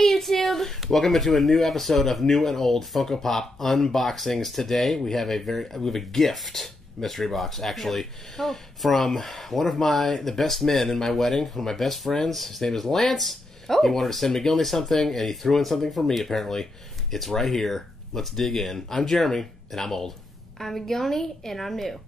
Hey YouTube! Welcome to a new episode of New and Old Funko Pop unboxings. Today we have a very we have a gift mystery box actually Oh. from one of my the best men in my wedding, one of my best friends. His name is Lance. Oh. He wanted to send McGillney something, and he threw in something for me. Apparently, it's right here. Let's dig in. I'm Jeremy, and I'm old. I'm Agoni and I'm new.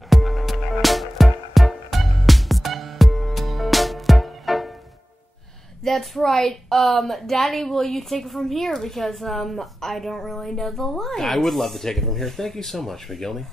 That's right. Um, Daddy, will you take it from here? Because um, I don't really know the lines. I would love to take it from here. Thank you so much, McGillney.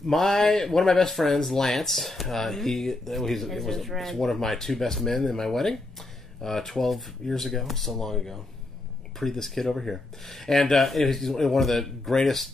My one of my best friends, Lance. Uh, He he's, was, was one of my two best men in my wedding, uh, twelve years ago, so long ago. Pre this kid over here, and uh, he's one of the greatest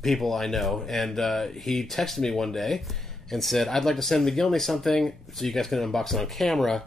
people I know. And uh, he texted me one day and said, "I'd like to send McGillney something so you guys can unbox it on camera.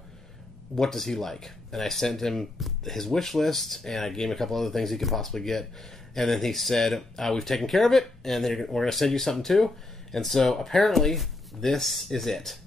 What does he like?" And I sent him his wish list, and I gave him a couple other things he could possibly get. And then he said, uh, "We've taken care of it, and we're going to send you something too." And so apparently, this is it.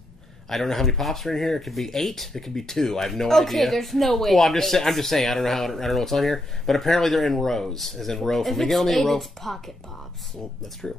I don't know how many pops are in here. It could be eight. It could be two. I have no Okay, idea. Okay, there's no way. Well, I'm just saying. I'm just saying. I don't know how. I don't know what's on here, but apparently they're in rows, as in row for If it's McGillney, eight, row. it's pocket pops. Well, that's true.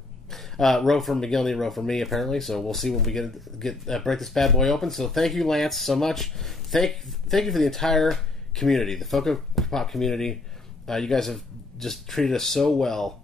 Uh, row for McGillney, row for me, apparently. So we'll see when we get get uh, break this bad boy open. So thank you, Lance, so much. Thank thank you for the entire community, the Funko Pop community. Uh, you guys have just treated us so well.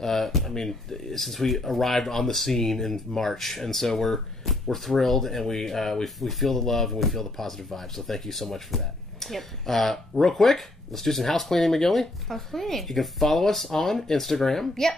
Uh, I mean, since we arrived on the scene in March, and so we're we're thrilled, and we uh, we we feel the love and we feel the positive vibe. So thank you so much for that. Yep. Uh, real quick, let's do some house cleaning, McGillney. I was cleaning. You can follow us on Instagram. Yep.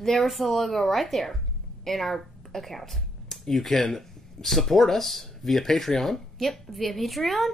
There was the logo right there in our account. You can support us via Patreon. Yep, via Patreon,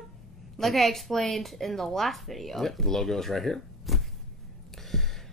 like I explained in the last video. Yep, the logo is right here.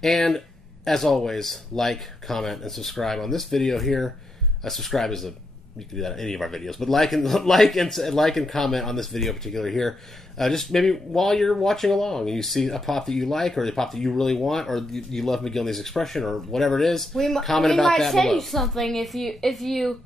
And as always, like, comment, and subscribe on this video here. Uh, subscribe is a you can do that on any of our videos, but like and like and like and comment on this video in particular here. Uh, just maybe while you're watching along and you see a pop that you like or a pop that you really want or you, you love McGillney's expression or whatever it is, We, comment we about might that send below. you something if you if you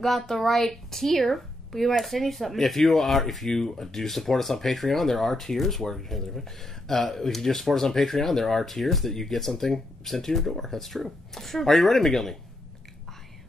got the right tier. We might send you something. If you are, if you do support us on Patreon, there are tiers where uh, if you do support us on Patreon, there are tiers that you get something sent to your door. That's true. Sure. Are you ready, McGillney? I am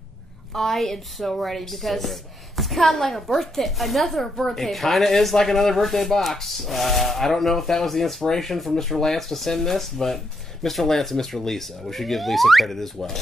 I am so ready because ready. it's kind of like a birthday, another birthday. It kind of is like another birthday box. Uh, I don't know if that was the inspiration for Mr. Lance to send this, but Mr. Lance and Mr. Lisa, we should give Lisa credit as well.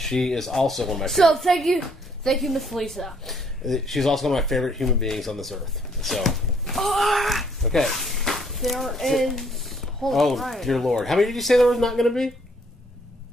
She is also one of my So thank you, thank you, Miss Lisa. She's also one of my favorite human beings on this earth. So, Ah, okay. there is. Holy Oh, crap. dear Lord, how many did you say there was not going to be?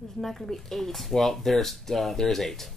There's not gonna be eight. Well, there's uh, there is eight.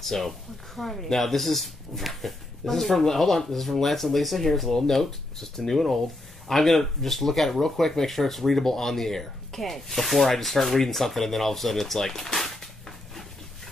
So Holy now this is this is from hold on this is from Lance and Lisa. Here's a little note, just to new and old. I'm gonna just look at it real quick, make sure it's readable on the air Okay. before I just start reading something, and then all of a sudden it's like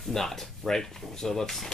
not right. So let's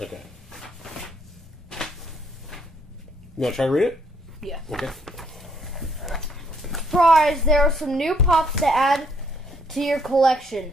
okay. You want to try to read it? Yeah. Okay. Surprise! There are some new pops to add to your collection.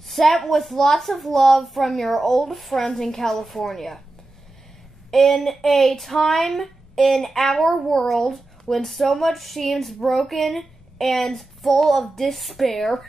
Sent with lots of love from your old friends in California. In a time in our world when so much seems broken and full of despair,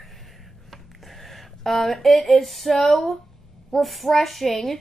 um, it is so refreshing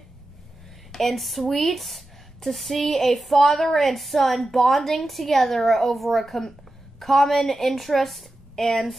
and sweet to see a father and son bonding together over a com- common interest and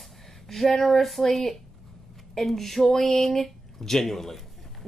generously enjoying. Genuinely,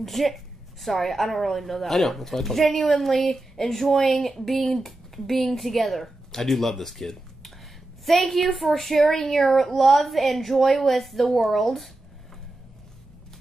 Ge- Sorry, I don't really know that. I know. That's why I told you. Genuinely enjoying being being together. I do love this kid. Thank you for sharing your love and joy with the world.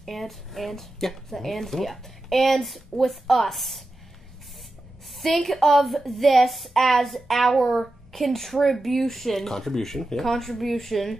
And and Yeah. that and Mhm. yeah, and with us. Think of this as our contribution Contribution. Yeah. contribution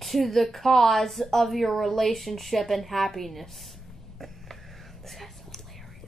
to the cause of your relationship and happiness. This guy's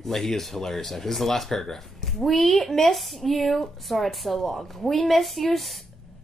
hilarious. He is hilarious. Actually, this is the last paragraph. We miss you. Sorry, it's so long. We miss you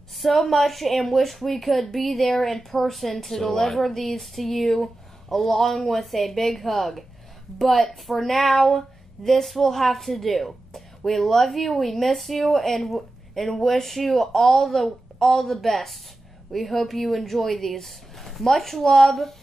so much and wish we could be there in person to So deliver these to you along with a big hug. But for now, this will have to do. We love you, we miss you, and and wish you all the all the best. We hope you enjoy these. Much love,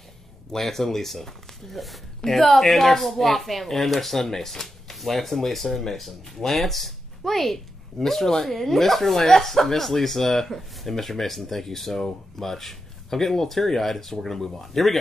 Lance and Lisa. the And, blah and blah their, blah and, family. And their son Mason. Lance and Lisa and Mason. Lance, Wait, Mr. La- Mr. Lance, Miss Lisa, and Mr. Mason, thank you so much. I'm getting a little teary eyed, so we're going to move on. Here we go.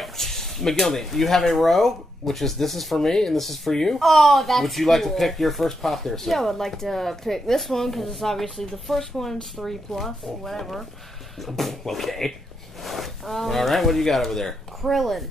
McGilney, you have a row, which is this is for me and this is for you. oh, that's. Would you like to cool. pick your first pop there, sir? Yeah, I would like to pick this one because it's obviously the first one. It's three plus, or whatever. Okay. Um, All right, what do you got over there? Krillin,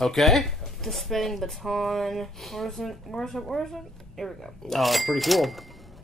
Okay. the spinning baton. Where is it? Where is it? Where is it? Here we go. Oh, that's pretty cool.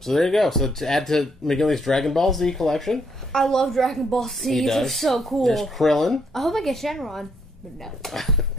So there you go. So to add to McGilney's Dragon Ball Z collection, I love Dragon Ball Z. He They're so there's cool. Krillin. I hope I get Shenron. But no.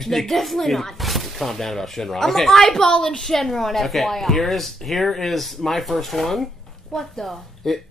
No, definitely not. Calm down about Shenron. I'm okay. eyeballing Shenron, FYI. Okay, here is here is my first one. What the? It.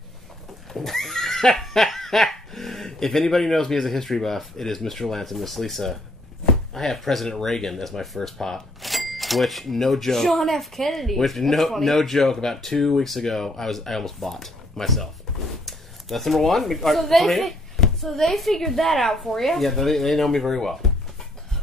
if anybody knows me as a history buff, it is Mr. Lance and Miss Lisa. I have President Reagan as my first pop, which no joke, John F. Kennedy. which That's no funny. no joke. About two weeks ago, I was I almost bought myself. That's number one. So they, fi- so they figured that out for you. yeah, they, they know me very well.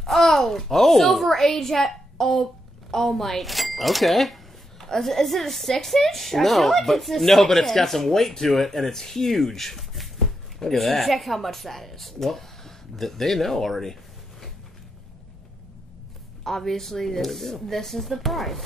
Oh. Oh. Silver Age at All All Might. Okay, Is it, is it a six inch? I feel no, like but it's a no, six but it's got inch. some weight to it, and it's huge. Look at that. check how much that is. Well, th- they know already. Obviously, this There we go. this is the price.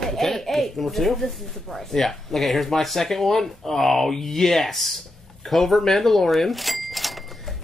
Hey, Okay, hey, hey! number this, two? this is the price. Yeah. Okay, here's my second one. Oh, yes. Covert Mandalorian.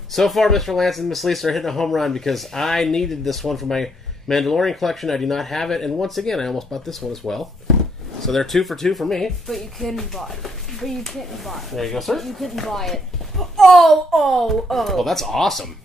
So far, Mr. Lance and Miss Lisa are hitting a home run because I needed this one for my Mandalorian collection. I do not have it. And once again, I almost bought this one as well. So they're two for two for me. But you couldn't buy. it. But you couldn't buy. it. There you go, sir. You couldn't buy it. Oh, oh, oh! Oh, that's awesome.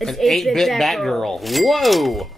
It's An 8 bit Batgirl. Whoa.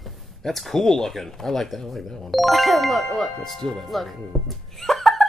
That's cool looking. I like that. I like that one. look, look. Let's steal that. Look.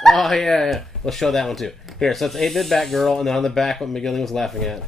Oh, yeah, yeah. Let's show that one too. Here, so it's 8 bit Batgirl, and then on the back, what McGilly was laughing at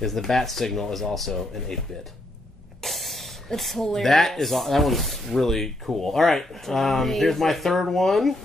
is the bat signal is also an 8 bit. It's hilarious. That is that one's really cool. All right, um, here's my third one.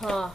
Huh.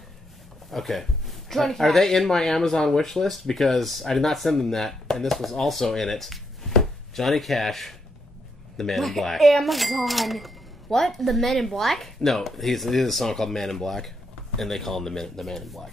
Okay, Johnny are they in my Amazon wish list? Because I did not send them that, and this was also in it. Johnny Cash, the Man in Black. Amazon. What? The Men in Black? No, he's he has a song called Man in Black, and they call him the Man, the Man in Black.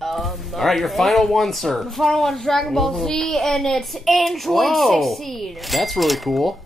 Um. All right, your okay. final one, sir. The final one is Dragon Ball Z, and it's Android Whoa. 16. That's really cool.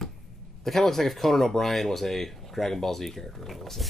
It kind of looks like if Conan O'Brien was a Dragon Ball Z character. honestly.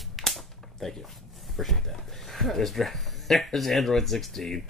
Thank you. Appreciate that. There's Dra- there's Android 16.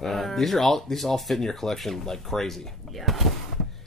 Uh, these are all these all fit in your collection like crazy. Yeah.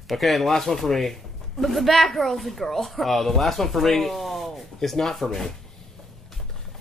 Okay, and the last one for me. But the Batgirl's a girl. Uh, the last one for me oh. is not for me.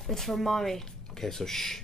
It's for mommy. Okay, so shh,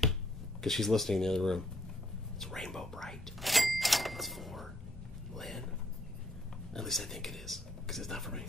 because she's listening in the other room. It's Rainbow Brite. It's for Lynn. At least I think it is, because it's not for me.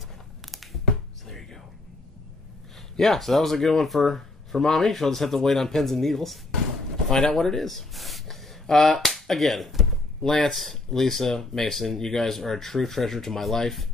So there you go. Yeah, so that was a good one for for mommy. She'll just have to wait on pins and needles to find out what it is. Uh, again, Lance, Lisa, Mason, you guys are a true treasure to my life.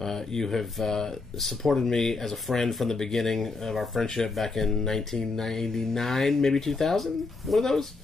Uh, you have uh, supported me as a friend from the beginning of our friendship back in 1999, maybe 2000, one of those.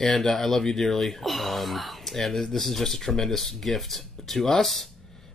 And uh, I love you dearly. Um, and this is just a tremendous gift to us,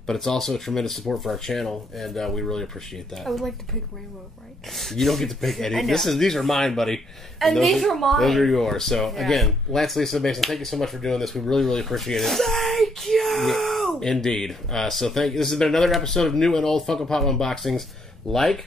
but it's also a tremendous support for our channel, and uh, we really appreciate that. I would like to pick Rainbow, right? You don't get to pick any. This is these are mine, buddy. And those these are mine. Those are yours. So Yeah. again, Lance, Lisa, Mason, thank you so much for doing this. We really, really appreciate it. Thank you! Indeed. Uh, so thank. This has been another episode of new and old Funko Pop unboxings. Like,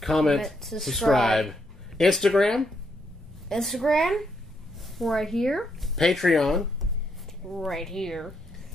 comment, Comment, subscribe. subscribe. Instagram, Instagram, right here, Patreon, right here.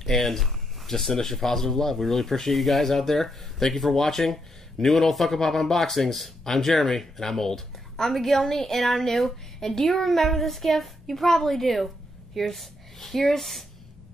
and just send us your positive love. We really appreciate you guys out there. Thank you for watching new and old Funko Pop unboxings. I'm Jeremy, and I'm old. I'm McGillney, and I'm new. And do you remember this gift? You probably do. Here's, here's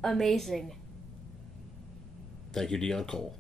amazing. Thank you, Dion Cole.